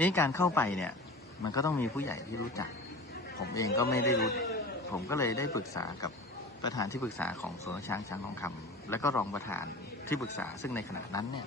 นี่การเข้าไปเนี่ย มันก็ต้องมีผู้ใหญ่ที่รู้จัก ผมเองก็ไม่ได้รู้ ผมก็เลยได้ปรึกษากับประธานที่ปรึกษาของสวนช้างช้างทองคำและก็รองประธานที่ปรึกษาซึ่งในขณะนั้นเนี่ย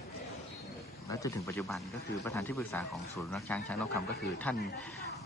แล้วจนถึงปัจจุบันก็คือประธานที่ปรึกษาของศูนย์รักช้างช้างทองคำก็คือ ท่าน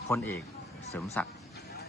พลเอกเสริมศักดิ์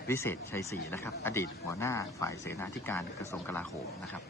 วิเศษชัยศรีนะครับ อดีตหัวหน้าฝ่ายเสนาธิการกระทรวงกลาโหมนะครับ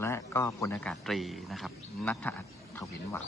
และก็พลอากาศตรีนะครับนัทอัศทวินหวัง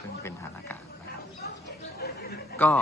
ซึ่งเป็นทหารอากาศนะครับ ก็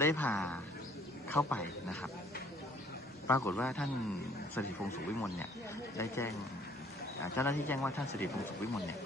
ได้พาเข้าไปนะครับ ปรากฏว่าท่านสถิตพงศ์สุขวิมลเนี่ยได้แจ้งเจ้าหน้าที่แจ้งว่าท่านสถิตพงศ์สุขวิมลเนี่ย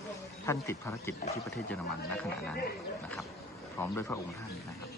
ท่านติดภารกิจอยู่ที่ประเทศเยอรมันณขณะนั้นนะครับ พร้อมด้วยพระองค์ท่านนะครับ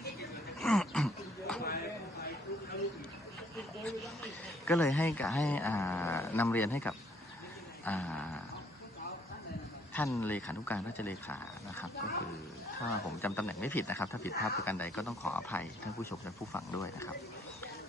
ก็เลยให้กับให้นำเรียนให้กับ ท่านเลขานุการราชเลขานะครับ ก็คือถ้าผมจำตำแหน่งไม่ผิดนะครับ ถ้าผิดพลาดประการใดก็ต้องขออภัยท่านผู้ชมและผู้ฟังด้วยนะครับ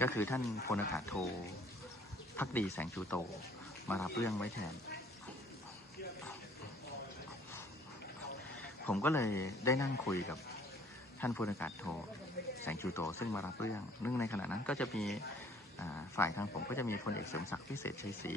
ก็คือท่านพลอากาศโทพักดีแสงชูโต มารับเรื่องไว้แทน ผมก็เลยได้นั่งคุยกับท่านพลอากาศโทแสงชูโต ซึ่งมารับเรื่องเนื่องในขณะนั้นก็จะมีฝ่ายทางผมก็จะมีพลเอกเสริมศักดิ์พิเศษชัยศรี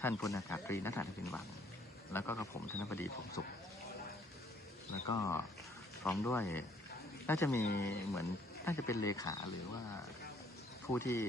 ท่านพลอากาศตรีนัทธาพินวัง แล้วก็กับผมธนบดีผมสุข แล้วก็พร้อมด้วย น่าจะมีเหมือนน่าจะเป็นเลขาหรือว่าผู้ที่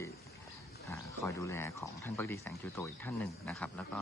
คอยดูแลของท่านพักดีแสงชูโตอีกท่านหนึ่งนะครับ แล้วก็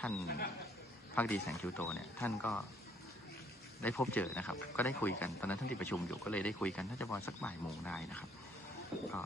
ท่านพักดีแสงชูโตเนี่ยท่านก็ได้พบเจอนะครับ ก็ได้คุยกันตอนนั้นท่านที่ประชุมอยู่ก็เลยได้คุยกันถ้าจะประมาณสักบ่ายโมงได้นะครับก็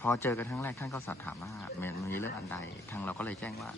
พอเจอกันครั้งแรกท่านก็สอบถามว่ามันมีเรื่องอันใดทางเราก็เลยแจ้งว่า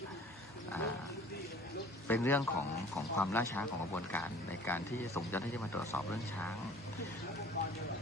เป็นเรื่องของของความล่าช้าของกระบวนการในการที่ส่งเจ้าหน้าที่มาตรวจสอบเรื่องช้าง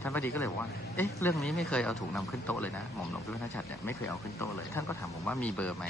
ท่านพอดีก็เลยบอกว่า เอ๊ะ เรื่องนี้ไม่เคยเอาถูกนำขึ้นโต๊ะเลยนะ หม่อมหลวงพิพัฒนชัดเนี่ยไม่เคยเอาขึ้นโต๊ะเลย ท่านก็ถามผมว่ามีเบอร์ไหม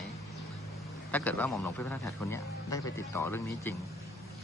ถ้าเกิดว่าหม่อมหลวงพิพัฒนชัดคนนี้ได้ไปติดต่อเรื่องนี้จริง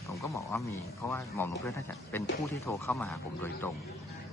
ผมก็บอกว่ามี เพราะว่าหม่อมหลวงเพื่อนท่านจะเป็นผู้ที่โทรเข้ามาหาผมโดยตรง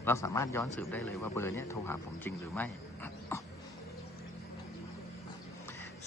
เราสามารถย้อนสืบได้เลยว่าเบอร์นี้โทรหาผมจริงหรือไม่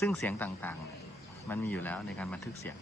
ซึ่งเสียงต่างๆ มันมีอยู่แล้วในการบันทึกเสียง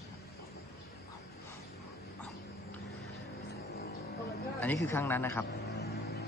อันนี้คือครั้งนั้นนะครับ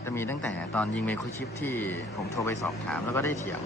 จะมีตั้งแต่ตอนยิงเมโครชิปที่ผมโทรไปสอบถาม แล้วก็ได้เถียง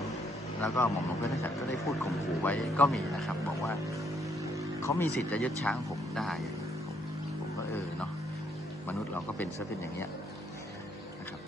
แล้วก็หม่อมหลวงเพื่อนท่านก็ได้พูดข่มขู่ไว้ก็มีนะครับ บอกว่าเขามีสิทธิ์จะยึดช้างผมได้ผมผมก็เออเนาะมนุษย์เราก็เป็นซะเป็นอย่างเนี้ยนะครับ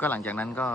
ก็หลังจากนั้นก็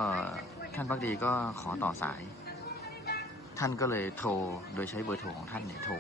ท่านพักดีก็ขอต่อสาย ท่านก็เลยโทรโดยใช้เบอร์โทรของท่านเนี่ยโทร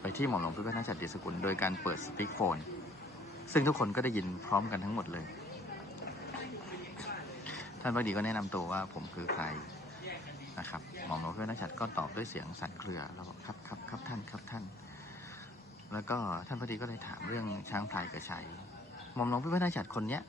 ไปที่หม่อมหลวงพิพัฒนชัดเดชสกุล โดยการเปิดสปีกโฟน ซึ่งทุกคนก็ได้ยินพร้อมกันทั้งหมดเลย ท่านพักดีก็แนะนำตัวว่าผมคือใครนะครับหม่อมหลวงพิพัฒนชัดก็ตอบด้วยเสียงสั่นเครือแล้วบอกครับครับครับท่านครับท่าน แล้วก็ท่านพอดีก็เลยถามเรื่องช้างพลายกระชัยหม่อมหลวงพิพัฒนชัดคนเนี้ย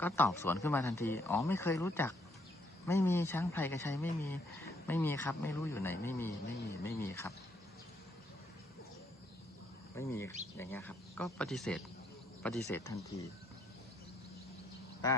ก็ตอบสวนขึ้นมาทันที อ๋อไม่เคยรู้จัก ไม่มีช้างพลายกระชัยไม่มี ไม่มีครับ ไม่รู้อยู่ไหน ไม่มีไม่มีไม่มีครับ ไม่มีอย่างเงี้ยครับ ก็ปฏิเสธ ปฏิเสธทันทีอะ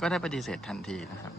ก็ได้ปฏิเสธทันทีนะครับ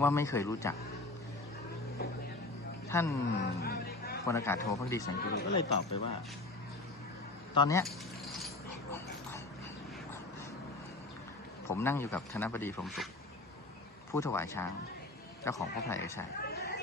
ว่าไม่เคยรู้จัก ท่านพลอากาศโทพักดีแสงกุลก็เลยตอบไปว่า ตอนเนี้ย ผมนั่งอยู่กับธนบดีพรมสุข ผู้ถวายช้าง เจ้าของพระไผ่ชัย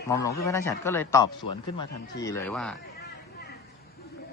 หม่อมหลวงพิพัฒนชัดก็เลยตอบสวนขึ้นมาทันทีเลยว่า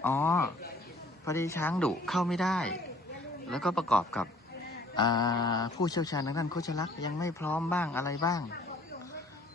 อ๋อ พอดีช้างดุเข้าไม่ได้ แล้วก็ประกอบกับผู้เชี่ยวชาญทางด้านโคชลักษ์ยังไม่พร้อมบ้างอะไรบ้าง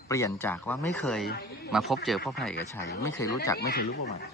เปลี่ยนจากว่าไม่เคยมาพบเจอพ่อพระเอกชัย ไม่เคยรู้จักไม่เคยรู้ประวัติ